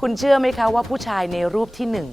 คุณเชื่อไหมคะว่าผู้ชายในรูปที่หนึ่ง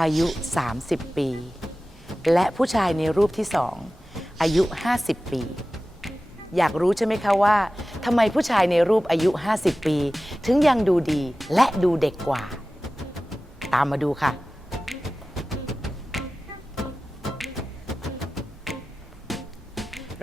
อายุ 30 ปี และผู้ชายในรูปที่สองอายุ 50 ปี อยากรู้ใช่ไหมคะว่าทำไมผู้ชายในรูปอายุ 50 ปี ถึงยังดูดีและดูเด็กกว่า ตามมาดูค่ะ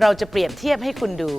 เราจะเปรียบเทียบให้คุณดู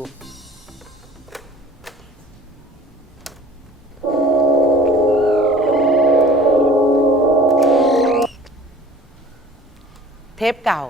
เทปเก่า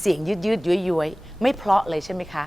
เสียงยืดยืดย้วยย้วยไม่เพราะเลยใช่ไหมคะ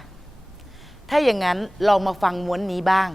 ถ้าอย่างนั้นลองมาฟังม้วนนี้บ้าง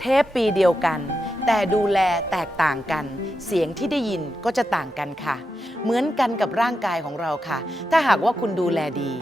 เทปปีเดียวกัน แต่ดูแลแตกต่างกัน เสียงที่ได้ยินก็จะต่างกันค่ะ เหมือนกันกับร่างกายของเราค่ะ ถ้าหากว่าคุณดูแลดี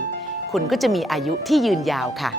คุณก็จะมีอายุที่ยืนยาวค่ะ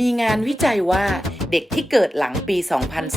มีงานวิจัยว่าเด็กที่เกิดหลังปี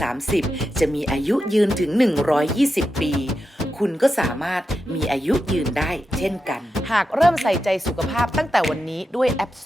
2030 จะมีอายุยืนถึง 120 ปี คุณก็สามารถมีอายุยืนได้เช่นกัน หากเริ่มใส่ใจสุขภาพตั้งแต่วันนี้ด้วยแอปโซ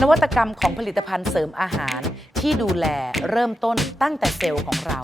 นวัตกรรมของผลิตภัณฑ์เสริมอาหารที่ดูแลเริ่มต้นตั้งแต่เซลล์ของเรา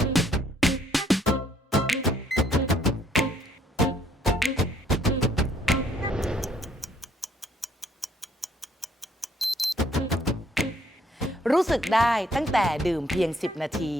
รู้สึกได้ตั้งแต่ดื่มเพียง 10 นาที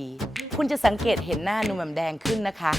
คุณจะสังเกตเห็นหน้านุ่มแหม่มแดงขึ้นนะคะ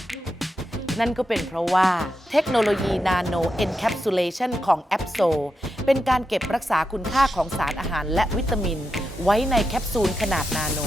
นั่นก็เป็นเพราะว่าเทคโนโลยีนาโน Encapsulation ของแอปโซเป็นการเก็บรักษาคุณค่าของสารอาหารและวิตามิน ไว้ในแคปซูลขนาดนาโน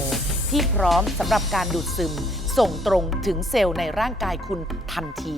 ที่พร้อมสำหรับการดูดซึม ส่งตรงถึงเซลล์ในร่างกายคุณทันที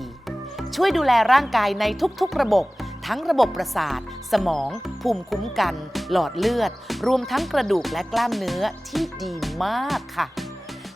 ช่วยดูแลร่างกายในทุกๆระบบ ทั้งระบบประสาท สมอง ภูมิคุ้มกัน หลอดเลือด รวมทั้งกระดูกและกล้ามเนื้อที่ดีมากค่ะ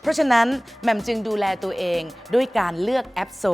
เพราะฉะนั้นแหม่มจึงดูแลตัวเองด้วยการเลือกแอปโซ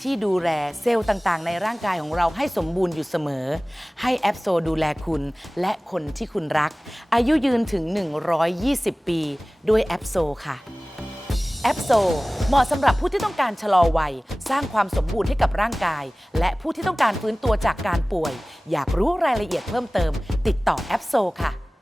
ที่ดูแลเซลล์ต่างๆ ในร่างกายของเราให้สมบูรณ์อยู่เสมอ ให้แอปโซดูแลคุณและคนที่คุณรัก อายุยืนถึง 120 ปี ด้วยแอปโซค่ะแอปโซเหมาะสำหรับผู้ที่ต้องการชะลอวัย สร้างความสมบูรณ์ให้กับร่างกาย และผู้ที่ต้องการฟื้นตัวจากการป่วย อยากรู้รายละเอียดเพิ่มเติม ติดต่อแอปโซค่ะ